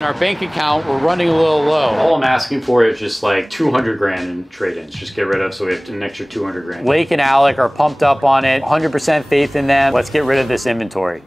Our bank account, we're running a little low. All I'm asking for is just like 200 grand in trade-ins. Just get rid of so we have an extra 200 grand. Lake and Alec are pumped up on it. 100% faith in them. Let's get rid of this inventory.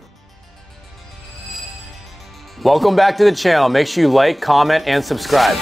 Welcome back to the channel. Make sure you like, comment, and subscribe.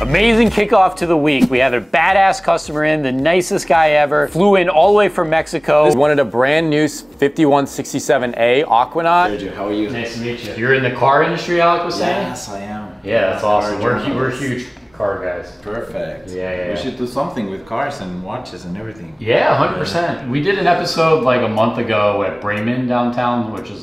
Amazing kickoff to the week. We had a badass customer in, the nicest guy ever. Flew in all the way from Mexico. Wanted a brand new 5167A Aquanaut. Sergio, how are you? Nice to meet you. You're in the car industry, Alec was saying? Yes, I am. Yeah, that's awesome. We're, we're huge car guys. Perfect. Yeah, yeah, We should do something with cars and watches and everything. Yeah, 100%. We did an episode like a month ago at Braman downtown, which is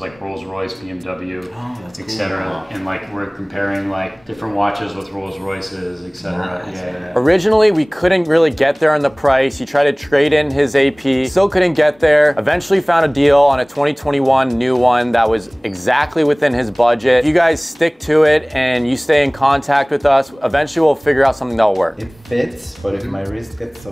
like Rolls Royce, BMW, Oh, that's cool. etc. And like we're comparing like different watches with Rolls Royces, etc. Nice, Yeah, yeah, yeah. Originally, we couldn't really get there on the price. He tried to trade in his AP, still couldn't get there. Eventually found a deal on a 2021 new one that was exactly within his budget. If you guys stick to it and you stay in contact with us, eventually we'll figure out something that'll work. It fits, but if my wrist gets a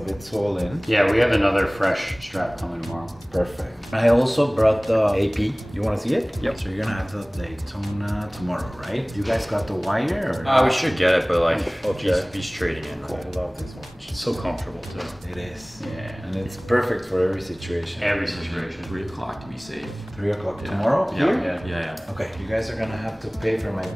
bit swollen, Yeah, we have another fresh strap coming tomorrow. perfect. I also brought the AP. You want to see it? Yep. So you're gonna have the Daytona tomorrow, right? You guys got the wire or? Uh, we should get it, but like, Okay. he's, he's trading in. I love this watch. It's so comfortable too. It is. Yeah. And it's perfect for every situation. Every situation. Three o'clock to be safe. Three o'clock tomorrow. Yeah, Here? yeah, yeah, yeah. Okay, you guys are gonna have to pay for my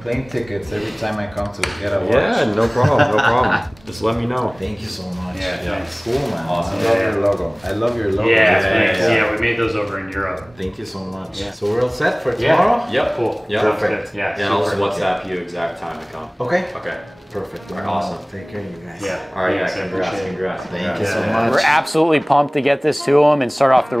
plane tickets every time I come to get a watch. Yeah, no problem, no problem. Just let me know. Thank you so much. Yeah, Yeah. thanks. Cool, man. Awesome. I love Yeah. your logo. I love your logo. Yeah, It's very cool. Yeah, we made those over in Europe. Thank you so much. Yeah. So we're all set for Yeah. tomorrow? Yep. Cool. Yeah. Sounds Perfect. Yeah. Yeah, I'll just super. WhatsApp you exact time to come. Okay. Okay. Perfect. Alright, awesome. Take care, you guys. Yeah. All right, yeah, Thanks, I congrats, appreciate congrats. Thank you so Yeah. much. We're absolutely pumped to get this to them and start off their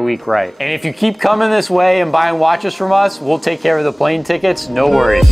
week right. And if you keep coming this way and buying watches from us, we'll take care of the plane tickets, no worries.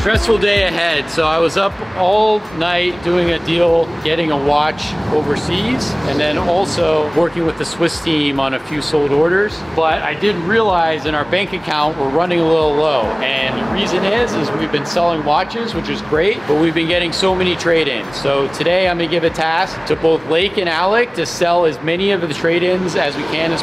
Stressful day ahead. So I was up all night doing a deal, getting a watch overseas, and then also working with the Swiss team on a few sold orders. But I did realize in our bank account we're running a little low. And the reason is, is we've been selling watches, which is great, but we've been getting so many trade-ins. So today I'm gonna give a task to both Lake and Alec to sell as many of the trade-ins as we can as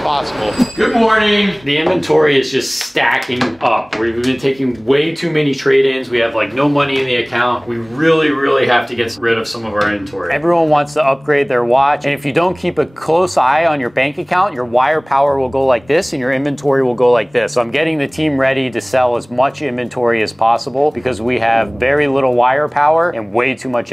possible. Good morning. The inventory is just stacking up. We've been taking way too many trade-ins. We have like no money in the account. We really, really have to get rid of some of our inventory. Everyone wants to upgrade their watch. And if you don't keep a close eye on your bank account, your wire power will go like this and your inventory will go like this. So I'm getting the team ready to sell as much inventory as possible because we have very little wire power and way too much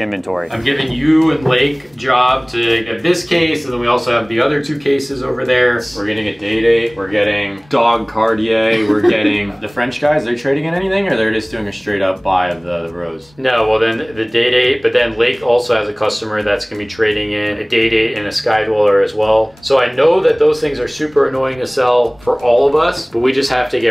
inventory. I'm giving you and Lake job to get this case and then we also have the other two cases over there. We're getting a day date, we're getting dog Cartier, we're getting the French guys, they're trading in anything or they're just doing a straight up buy of the, the rose? No, well then the day date, but then Lake also has a customer that's gonna be trading in a day date and a sky dweller as well. So I know that those things are super annoying to sell for all of us, but we just have to get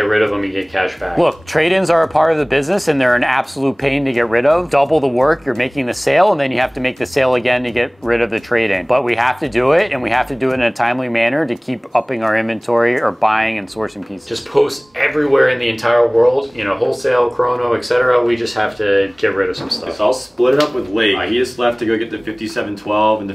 rid of them and get cash back. Look, trade-ins are a part of the business and they're an absolute pain to get rid of. Double the work, you're making the sale and then you have to make the sale again to get rid of the trade-in. But we have to do it and we have to do it in a timely manner to keep upping our inventory or buying and sourcing pieces. Just post everywhere in the entire world, you know, wholesale, chrono, etc. We just have to get rid of some stuff. So I'll split it up with Lake. He just left to go get the 5712 and the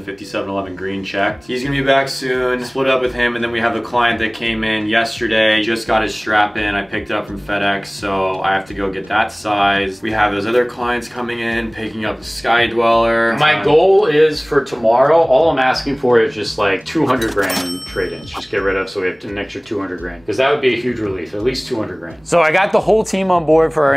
5711 green checked. He's gonna be back soon. Split up with him, and then we have the client that came in yesterday. Just got his strap in. I picked it up from FedEx, so I have to go get that size. We have those other clients coming in, picking up the Sky Dweller. My uh, goal is for tomorrow. All I'm asking for is just like 200 grand trade-ins. Just get rid of, so we have an extra 200 grand, because that would be a huge relief. At least 200 grand. So I got the whole team on board for our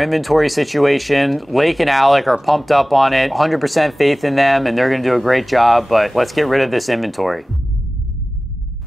inventory situation. Lake and Alec are pumped up on it. 100% faith in them, and they're going to do a great job. But let's get rid of this inventory.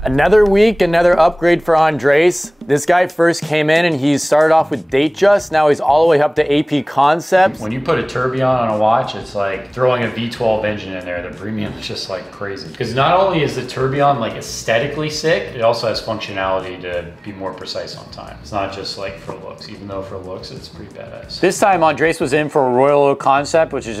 Another week, another upgrade for Andres. This guy first came in and he started off with Datejust. Now he's all the way up to AP Concepts. When you put a tourbillon on a watch, it's like throwing a V12 engine in there. The premium is just like crazy. Because not only is the tourbillon like aesthetically sick, it also has functionality to be more precise on time. It's not just like for looks, even though for looks it's pretty badass. This time Andres was in for a Royal Oak Concept, which is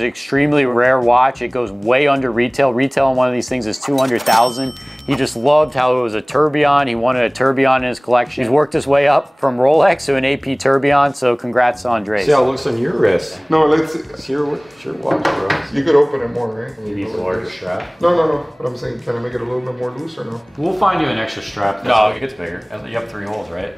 an extremely rare watch. It goes way under retail. Retail on one of these things is 200,000. He just loved how it was a tourbillon. He wanted a tourbillon in his collection. He's worked his way up from Rolex to an AP tourbillon, so congrats to Andres. See how it looks on your wrist. No, let's. It's your, it's your watch, bro. You could open it more, right? You need a larger strap. No, no, no. But I'm saying, can I make it a little bit more loose or no? We'll find you an extra strap. No, it gets bigger. You have three holes, right?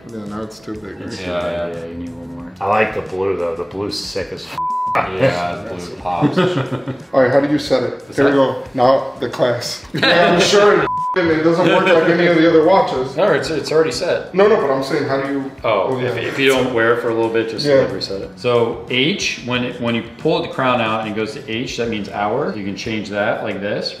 Yeah, now it's too big. Right? Yeah, yeah, you need one more. I like the blue though. The blue's sick as f- yeah, blue pops. All right, how do you set it? Here we go. Now the class. Yeah, I'm sure it, it doesn't work like any of the other watches. No, it's, it's already set. No, no, but I'm saying, how do you? Oh, oh yeah. if, if you don't wear it for a little bit, just Yeah. reset it. So H, when it, when you pull the crown out and it goes to H, that means hour. You can change that like this,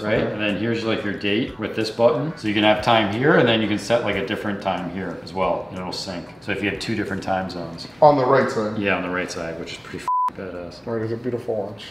right? And then here's like your date with this button. So you can have time here, and then you can set like a different time here as well, and it'll sync. So if you have two different time zones, on the right side. yeah, on the right side, which is pretty f- badass. All right, it's a beautiful watch.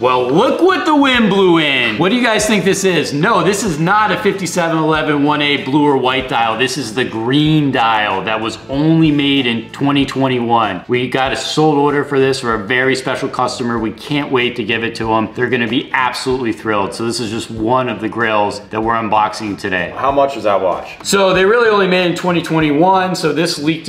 Well, look what the wind blew in. What do you guys think this is? No, this is not a 5711 1A blue or white dial. This is the green dial that was only made in 2021. We got a sold order for this for a very special customer. We can't wait to give it to them. They're gonna be absolutely thrilled. So this is just one of the grills that we're unboxing today. How much was that watch? So they really only made in 2021, so this leaked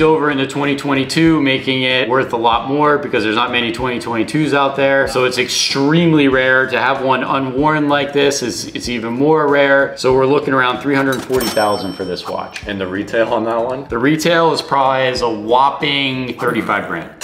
over into 2022, making it worth a lot more because there's not many 2022s out there. So it's extremely rare to have one unworn like this. Is it's even more rare. So we're looking around 340,000 for this watch. And the retail on that one? The retail is probably is a whopping 35 grand.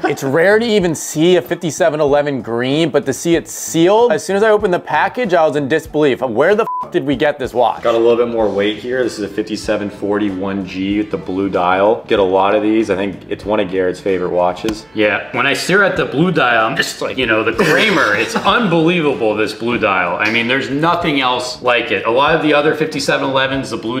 It's rare to even see a 5711 green, but to see it sealed, as soon as I opened the package, I was in disbelief. Where the f did we get this watch? Got a little bit more weight here. This is a 5740 1G with the blue dial. Get a lot of these. I think it's one of Garrett's favorite watches. Yeah, when I stare at the blue dial, I'm just like, you know, the Kramer, it's unbelievable, this blue dial. I mean, there's nothing else like it. A lot of the other 5711s, the blue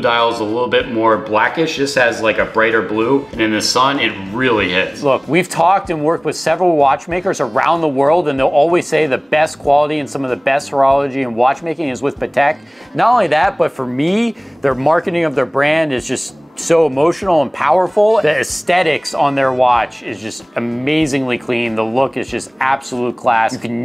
dial is a little bit more blackish. This has like a brighter blue, and in the sun, it really hits. Look, we've talked and worked with several watchmakers around the world, and they'll always say the best quality and some of the best horology and watchmaking is with Patek. Not only that, but for me, their marketing of their brand is just so emotional and powerful. The aesthetics on their watch is just amazingly clean. The look is just absolute class. You can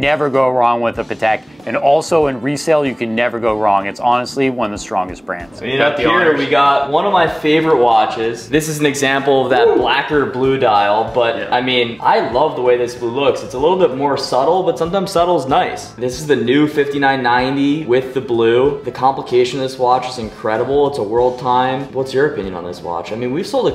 never go wrong with a Patek. And also in resale, you can never go wrong. It's honestly one of the strongest brands. And Got up here honors. we got one of my favorite watches. This is an example of that blacker blue dial, but Yeah. I mean, I love the way this blue looks. It's a little bit more subtle, but sometimes subtle is nice. This is the new 5990 with the blue. The complication of this watch is incredible. It's a world time. What's your opinion on this watch? I mean, we've sold a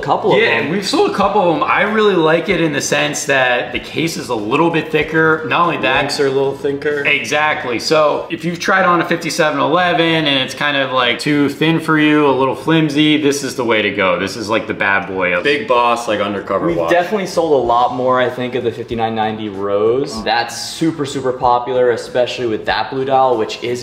couple of them. Yeah, we've sold a couple of them. I really like it in the sense that the case is a little bit thicker. Not only that, Links are a little thinker. Exactly. So if you've tried on a 5711 and it's kind of like too thin for you, a little flimsy, this is the way to go. This is like the bad boy of Big boss, like undercover We've watch. definitely sold a lot more, I think, of the 5990 Rose. Oh. That's super, super popular, especially with that blue dial, which is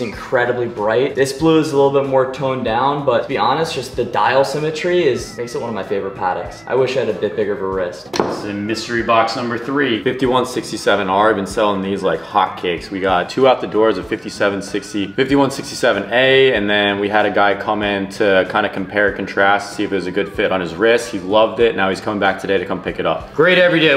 incredibly bright. This blue is a little bit more toned down, but to be honest, just the dial symmetry is makes it one of my favorite Pateks. I wish I had a bit bigger of a wrist. This is in mystery box number three. 5167R, I've been selling these like hotcakes. We got two out the doors of 5760, 5167A, and then we had a guy come in to kind of compare and contrast, see if it was a good fit on his wrist. He loved it. Now he's coming back today to come pick it up. Great everyday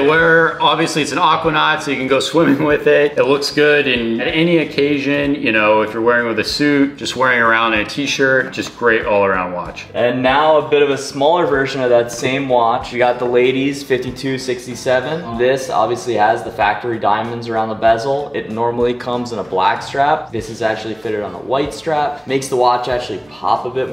wear. Obviously, it's an aquanaut, so you can go swimming with it. It looks good, and at any occasion, you know, if you're wearing with a suit, just wearing around in a t-shirt, just great all-around watch. And now a bit of a smaller version of that same watch. We got the ladies 5267. Uh-huh. This obviously has the factory diamonds around the bezel. It normally comes in a black strap. This is actually fitted on a white strap. Makes the watch actually pop a bit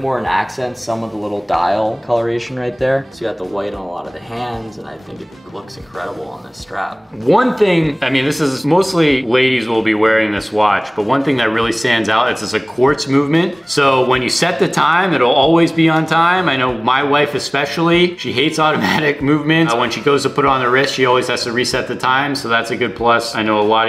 more and accent some of the little dial coloration right there. So you got the white on a lot of the hands and I think it looks incredible on this strap. One thing, I mean, this is mostly ladies will be wearing this watch, but one thing that really stands out is it's a quartz movement. So when you set the time, it'll always be on time. I know my wife especially, she hates automatic movements. Uh, when she goes to put it on the wrist, she always has to reset the time. So that's a good plus. I know a lot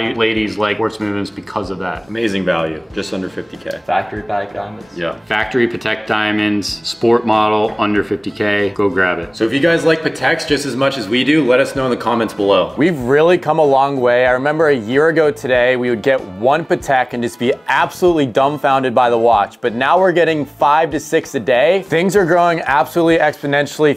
of ladies like quartz movements because of that. Amazing value, just under 50K. Factory Patek diamonds. Yeah. Factory Patek Diamonds, sport model, under 50K. Go grab it. So if you guys like Pateks just as much as we do, let us know in the comments below. We've really come a long way. I remember a year ago today, we would get one Patek and just be absolutely dumbfounded by the watch. But now we're getting five to six a day. Things are growing absolutely absolutely exponentially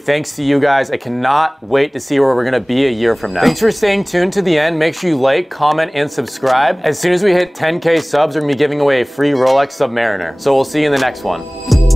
thanks to you guys. I cannot wait to see where we're gonna be a year from now. Thanks for staying tuned to the end. Make sure you like, comment, and subscribe. As soon as we hit 10K subs, we're gonna be giving away a free Rolex Submariner. So we'll see you in the next one.